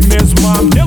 mesmo a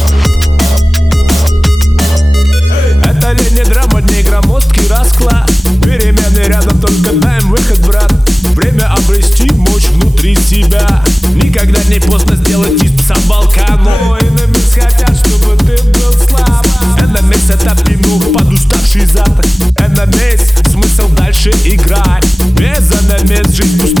Надо только дай выход, брат. Время обрести мощь внутри себя. Никогда не поздно сделать из пса балкану Enemies хотят, чтобы ты был слаб. Enemies это пинок под уставший зад. Enemies смысл дальше играть. Без enemies жизнь пуста